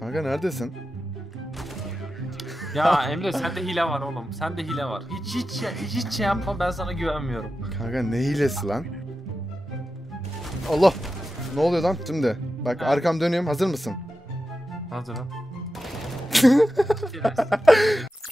Kanka neredesin? Ya Emre sende hile var oğlum. Sende hile var. Hiç hiç hiç, hiç şey yapma ben sana güvenmiyorum. Kanka ne hilesi lan? Allah! Ne oluyor lan şimdi? Bak Ha. arkam dönüyorum. Hazır mısın? Hazırım.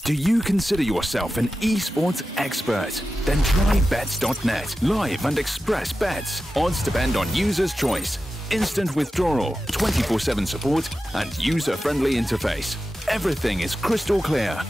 Do you consider yourself an esports expert? Then try bets.net. Live and express bets. Odds depend on user's choice. Instant withdrawal, 24 7 support, and user friendly interface. Everything is crystal clear.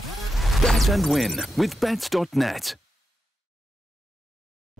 Bet and win with bets.net.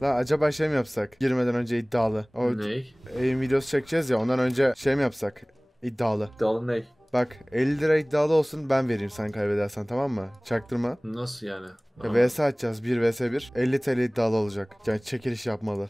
La acaba şey mi yapsak? Girmeden önce iddialı. O Ney? yayın videosu çekeceğiz ya ondan önce şey mi yapsak? İddialı. Dalı ney? Bak 50 lira iddialı olsun ben vereyim sen kaybedersen tamam mı? Çaktırma. Nasıl yani? Ya vs atacağız 1 vs 1. 50 TL iddialı olacak. Yani çekiliş yapmalı.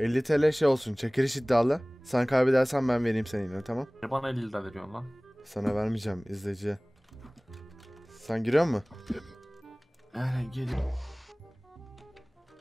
50 TL şey olsun çekiliş iddialı. Sen kaybedersen ben vereyim senin yine tamam? Bana 50 lira veriyorsun lan. Sana vermeyeceğim izleyiciye. Sen giriyor mu? Aynen gel.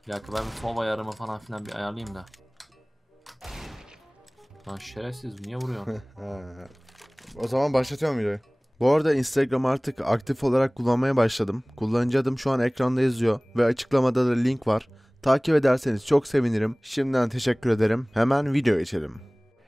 Bir dakika ben bir sol ayarımı falan filan bir ayarlayayım da. Lan şerefsiz niye vuruyorsun? O zaman başlatıyorum videoyu. Bu arada Instagram artık aktif olarak kullanmaya başladım. Kullanıcı adım şu an ekranda yazıyor ve açıklamada da link var. Takip ederseniz çok sevinirim. Şimdiden teşekkür ederim. Hemen video geçelim.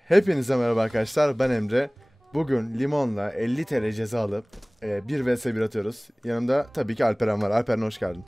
Hepinize merhaba arkadaşlar. Ben Emre. Bugün limonla 50 TL ceza alıp e, 1 vs 1 atıyoruz. Yanımda tabii ki Alperen var. Alperen hoş geldin.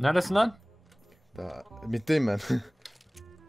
Neredesin lan? Daha bitteyim ben.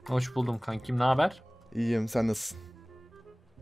Hoş buldum kankim ne haber? İyiyim sen nasılsın?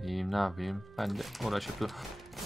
İyiyim ne yapayım? Ben de uğraşıp dur-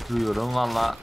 duruyorum valla.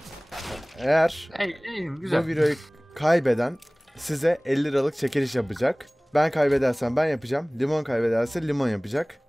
Eğer Ey, iyiyim Bu güzel. videoyu kaybeden size 50 liralık çekiliş yapacak. Ben kaybedersem ben yapacağım. Limon kaybederse limon yapacak.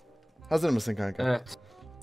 Hazır mısın kanka? Evet.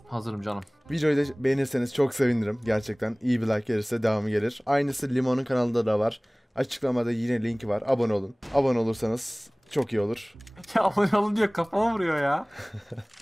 Hazırım canım. Videoyu da beğenirseniz çok sevinirim. Gerçekten iyi bir like gelirse devamı gelir. Aynısı Limon'un kanalında da var. Açıklamada yine linki var. Abone olun. Abone olursanız çok iyi olur. Ya abone olun diyor kafama vuruyor ya.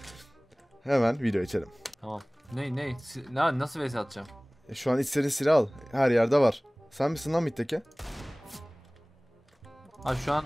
Hemen video içelim. Tamam. Ne ne? Ne nasıl vs atacağım? E, Şu an istediğin silah al. Her yerde var. Sen misin lan mitteki? Ha şu an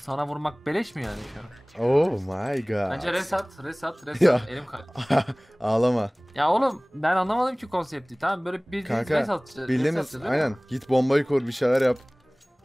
sana vurmak beleş mi yani şu an? Oh my god. Bence resat, resat, resat. Elim kaydı. Ağlama. Ya oğlum ben anlamadım ki konsepti. Tamam böyle bir Kanka, resat. Bildiğimiz aynen. Git bombayı kur bir şeyler yap.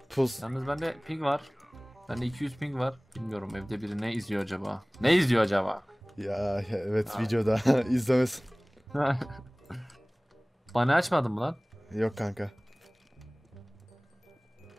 Pus. Yalnız bende ping var. Bende 200 ping var. Bilmiyorum evde biri ne izliyor acaba? Ne izliyor acaba? Ya ya, evet Ha. videoda izlemesin. Bana açmadın mı lan? Yok kanka.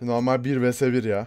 Normal 1 vs 1 ya.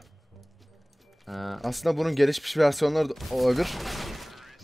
Ha, Aslında bunun gelişmiş versiyonları da olabilir.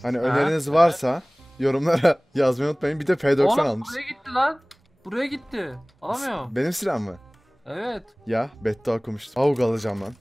Hani Ha, öneriniz evet. varsa yorumlara yazmayı unutmayın. Bir de P90 Oğlum almış. buraya gitti lan. Buraya gitti. Alamıyorum. Benim silahım mı? Evet. Ya bette okumuştum. AUG alacağım lan.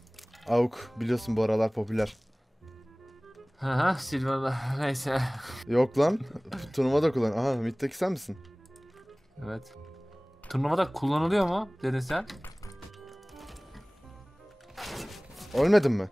AUG biliyorsun bu aralar popüler. Hı Silver'da neyse. Yok lan. Turnuvada kullan. Aha middeki sen misin? Evet. Turnuvada kullanılıyor mu dedin sen? Ölmedin mi?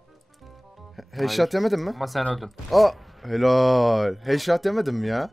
He- Headshot yemedin mi? Ama sen öldün. Aa helal. Headshot yemedin mi ya?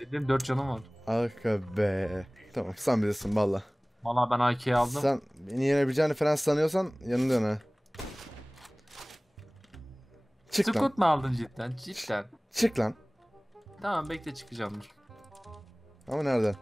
Dedim 4 canım var. Aga be. Tamam sen bilirsin valla. Valla ben AK'yi aldım. Sen beni yenebileceğini falan sanıyorsan yanılıyorsun ha. Çık lan. Scoot mu aldın cidden? Cidden. Çık lan. Tamam bekle çıkacağım dur. Ama nereden?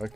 Bak.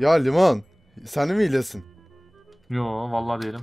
Ya Limon. Sen mi hilesin? Yo vallahi değilim.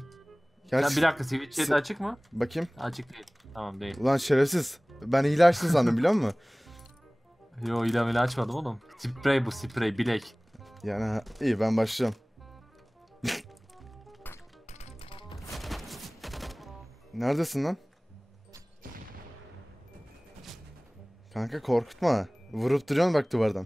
Ya Gerçi... bir dakika Switch chat açık mı? Bakayım. Açık değil. Tamam değil. Ulan şerefsiz. Ben hile açtın sandım biliyor musun? Yo ilan ile açmadım oğlum. Sprey bu sprey bilek. Yani ha- iyi ben başlıyorum. Neredesin lan? Kanka korkutma. Vurup duruyorsun bak duvardan.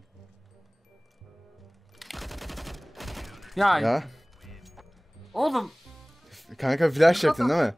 Ya, Ya. oğlum Kanka flash çektin değil mi?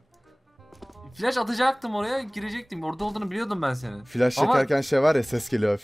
flash atacaktım oraya girecektim. Orada olduğunu biliyordum ben senin. Flash Ama- çekerken şey var ya ses geliyor.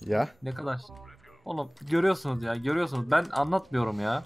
Ya Ne kadar. Oğlum görüyorsunuz ya görüyorsunuz. Ben anlatmıyorum ya.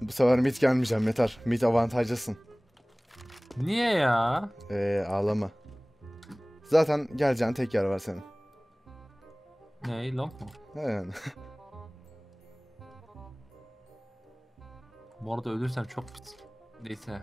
bu sefer mid gelmeyeceğim yeter. Mid avantajlısın. Niye ya? Eee ağlama. Zaten geleceğin tek yer var senin. Ne long mu? He yani. Bu arada ölürsem çok pis. Neyse.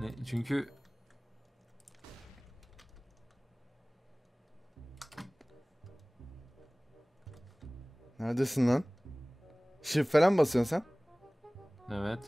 Ne, çünkü Neredesin lan? Shift falan basıyorsun sen. evet.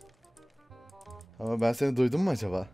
Ama ben seni duydum mu acaba?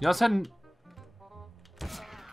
Ya sen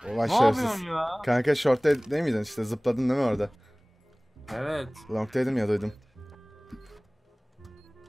ne şerefsiz. yapıyorsun ya? Kanka short'ta değil miydin işte zıpladın değil mi orada? Evet. Long'daydım ya duydum.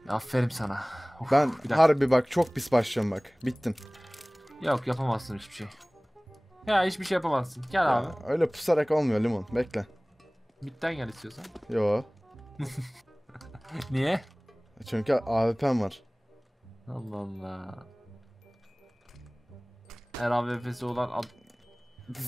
Aferin sana. Of, Ben harbi bak çok pis başlıyorum bak. Bittin. Yok yapamazsın hiçbir şey. Ya hiçbir şey yapamazsın. Gel abi. Ya, öyle pusarak olmuyor limon. Bekle. Bitten gel istiyorsan. Yo. Niye? Çünkü AWP'm var. Allah Allah. Her AWP'si olan ad...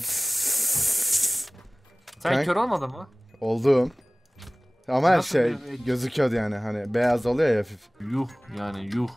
Sen Kanka- kör olmadın mı? Oldum. Ama her Nasıl şey bir- gözüküyordu yani hani beyaz oluyor ya hafif. Yuh yani yuh.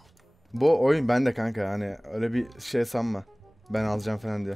Bu oyun bende kanka hani öyle bir şey sanma. Ben alacağım falan diye.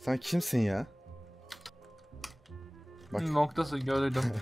Sen kimsin ya? Bak. Noktası gördüm.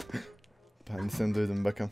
Ben de seni duydum bakalım.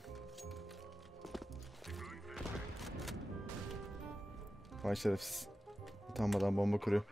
Vay şerefsiz. Utanmadan bomba kuruyor.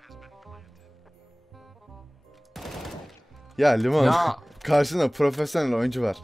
Ya Limon. ya Karşında profesyonel oyuncu var.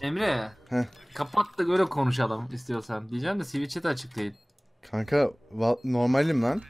Emre. Heh. Kapat da böyle konuşalım istiyorsan. Diyeceğim de Switch'e de açık değil. Kanka normalim lan.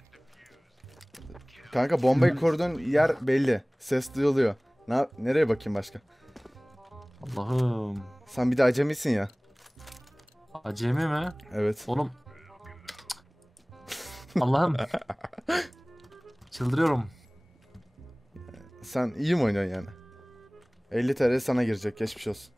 Kanka bombayı kurduğun yer belli. Ses duyuluyor. Ne nereye bakayım başka? Allah'ım. Sen bir de acemisin ya. Acemi mi? Evet. Oğlum. Allah'ım. Çıldırıyorum. Sen iyi mi oynuyorsun yani? 50 TL sana girecek. Geçmiş olsun.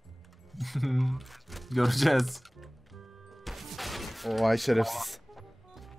Göreceğiz. O ay şerefsiz.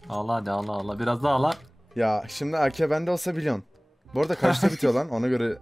Allah hadi Allah Allah. Biraz daha Allah. Ya şimdi AK bende olsa biliyorsun. Bu arada kaçta bitiyor lan? Ona göre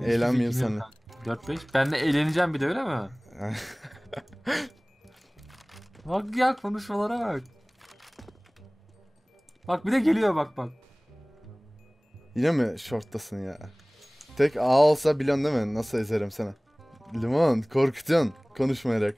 eğlenmeyeyim seninle. 4-5. Ben de eğleneceğim bir de öyle mi? bak ya konuşmalara bak. Bak bir de geliyor bak bak. Yine mi shorttasın ya? Tek A olsa biliyorsun değil mi? Nasıl ezerim seni? Limon korkutuyorsun konuşmayarak.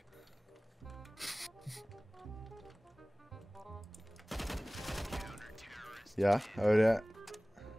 Ya öyle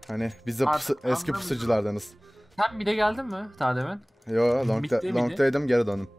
hani biz de Artık pusu- eski pusuculardanız. Sen bir de geldin mi daha demin? Yo longda, Mid'de miydi? longdaydım geri döndüm.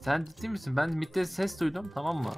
Sen ciddi misin? Ben midde ses duydum tamam mı?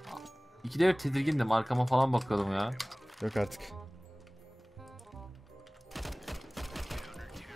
İkide bir tedirgindim arkama falan bakıyordum ya. Yok artık.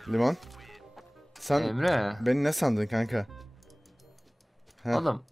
Limon. Sen Emre. beni ne sandın kanka? Heh. Oğlum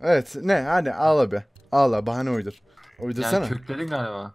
Evet ne hadi ağla be. Ağla bahane uydur. Uydursana. yani kökledin galiba.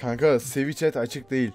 Kanka sevi chat açık değil.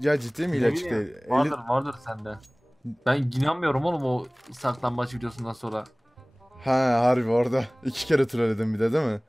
Ya ciddi mi açık değil? Vardır vardır sende. Ben inanmıyorum oğlum o saklambaç videosundan sonra. Ha harbi orada. iki kere trolledim bir de değil mi?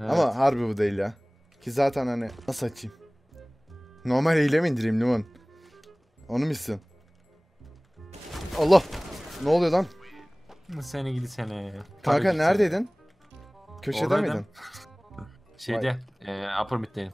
Evet. Ama harbi bu değil ya. Ki zaten hani nasıl açayım? Normal hile mi indireyim limon? Onu mu istiyorsun? Allah! Ne oluyor lan? Seni gidi seni. Kanka Tabii ki neredeydin? Köşede Oradaydım. miydin? Şeyde. Eee upper mid'deyim.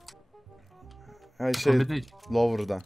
Ha Şey, upper mid değil. lower'da.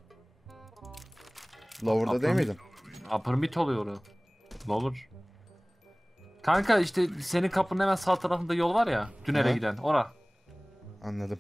Lower'da Upper mid. miydin? Upper mid oluyor o. Ne olur. Kanka işte senin kapının hemen sağ tarafında yol var ya. Aha. giden. Ora. Anladım.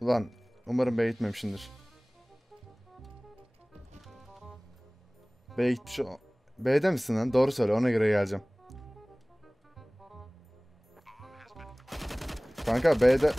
Ulan umarım gitmemişsindir. B'ye gitmiş o- B'de misin lan? Doğru söyle ona göre geleceğim. Kanka B'de...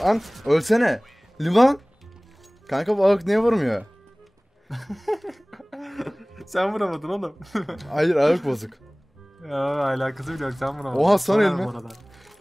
Lan ölsene! Limon! Kanka bu avuk niye vurmuyor? Sen vuramadın oğlum. Hayır avuk bozuk. ya alakası bile yok sen vuramadın. Oha, son el mi?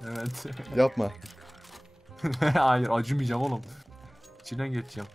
Evet. Yapma. Hayır acımayacağım oğlum. İçinden geçeceğim.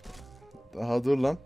Daha dur lan.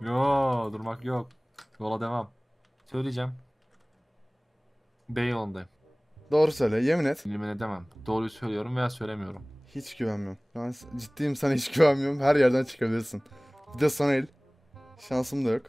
Yo durmak yok. Yola devam. Söyleyeceğim. B yolundayım. Doğru söyle yemin et. Yemin edemem. Doğruyu söylüyorum veya söylemiyorum. Hiç güvenmiyorum. Ben ciddiyim sana hiç güvenmiyorum. Her yerden çıkabilirsin. Bir de son el. Şansım da yok.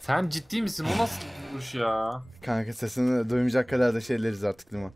Sen ciddi misin? O nasıl vuruş ya? Kanka sesini duymayacak kadar da şeyleriz artık Limon.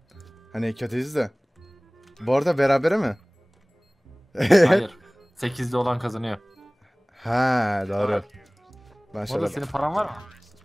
Hani kötüyüz de. Bu arada berabere mi? Hayır. 8'de olan kazanıyor. Ha doğru. Ben Orada şöyle... senin paran var mı?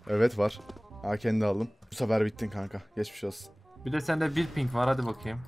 Evet var. Ha kendi aldım. Bu sefer bittin kanka. Geçmiş olsun. Bir de sende bir ping var hadi bakayım.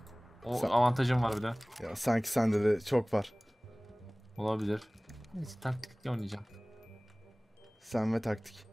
O Sen- avantajın var bir de. Ya sanki sende de çok var. Olabilir. Neyse taktikle oynayacağım. Sen ve taktik.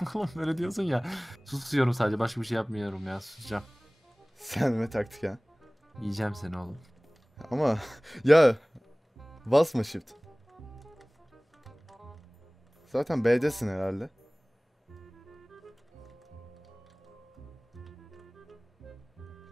Oğlum böyle diyorsun ya. Susuyorum sadece başka bir şey yapmıyorum ya susacağım. Sen ve taktik ha. Yiyeceğim seni oğlum. Ama ya basma shift. Zaten B'desin herhalde.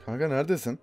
Kanka neredesin?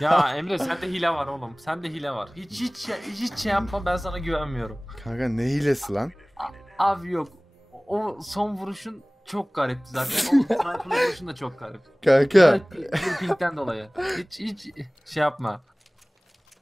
Ya Emre sende hile var oğlum. Sende hile var. Hiç hiç hiç şey yapma ben sana güvenmiyorum. Kanka ne hilesi lan? Abi yok. O son vuruşun çok garipti zaten. O sniper vuruşun da çok garip. Kanka bir pinkten dolayı. Hiç hiç şey yapma.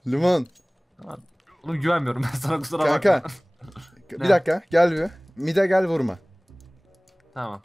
limon. Oğlum güvenmiyorum ben sana kusura bakma. Kanka. Bir dakika gel bir. Mide gel vurma. Tamam.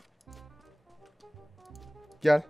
Gel.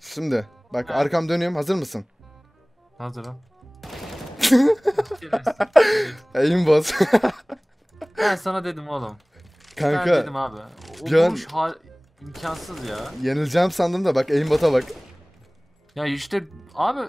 Şimdi bak Ha. arkam dönüyorum hazır mısın? Hazırım. Aim bas. ben sana dedim oğlum. Ben Kanka dedim abi. O bir an- vuruş ha- imkansız ya. yenileceğim sandım da bak aimbot'a bak. Ya işte abi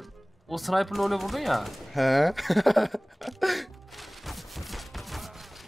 o sniper'la öyle vurdun ya. He.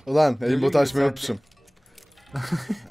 Ulan aimbot açmayı unutmuşum.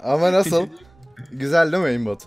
Ama nasıl? Güzel değil mi aimbot?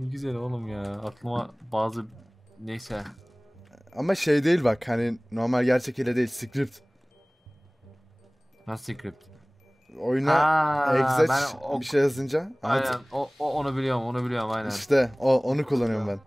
Ne güzel oğlum ya. Aklıma bazı neyse. Ama şey değil bak hani normal gerçek ile değil script. Nasıl script? Oyuna Aa, exec ben o, bir şey yazınca aynen anlat- o, o onu biliyorum onu biliyorum aynen. işte o onu kullanıyorum ben.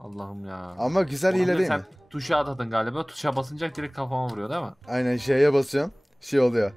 Allah'ım ya. Ama güzel Onu hile değil sen mi? Tuşa atadın galiba. Tuşa basınca direkt kafama vuruyor değil mi? Aynen J'ye basıyorum. Şey oluyor.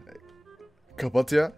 Kapatıyor.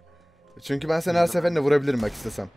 Çünkü ben seni her seferinde vurabilirim bak istesem.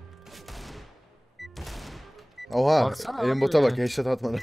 Oha. Aimbot'a bak headshot atmadı.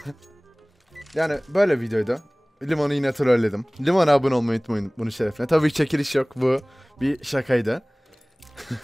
yani böyle videoydu. Limon'u yine trolledim. Limon'a abone olmayı unutmayın bunun şerefine. Tabii ki çekiliş yok bu. Bir şakaydı.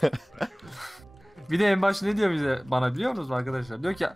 Bir de en baş ne diyor bize bana biliyor musunuz arkadaşlar? Diyor ki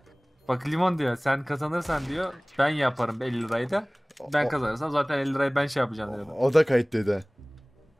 bak limon diyor sen kazanırsan diyor ben yaparım 50 lirayı da. Ben kazanırsam zaten 50 lirayı ben şey yapacağım diyor. O da kayıtlıydı.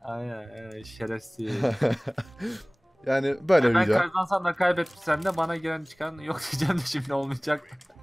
Aynen aynen şerefsiz. Yani böyle bir ben video. kazansam da kaybetsem de bana giren çıkan yok diyeceğim de şimdi olmayacak.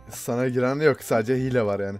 Sana giren yok. Sadece hile var yani.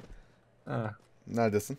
Ha, Neredesin?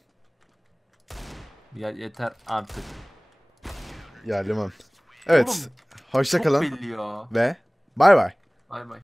ya yeter artık. Ya Limon. Evet. Oğlum, Hoşça kalın ve bay bay. Bay bay.